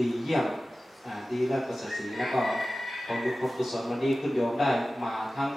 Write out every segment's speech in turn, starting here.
ดีเยี่ยมดีและประเสริฐศีแล้วก็ผลบุญผลกุศลวันนี้คุณโยมได้มาทั้ง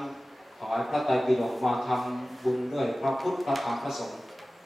ขอให้พระไตรปิฎกมาทำบุญด้วยพระพุทธพระธรรมพระสงฆ์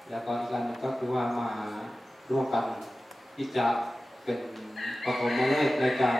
แล้วก็อีกอันหนึงก็คือว่ามาร่วมกันที่จะเป็นปฐมฤกษ์ในการ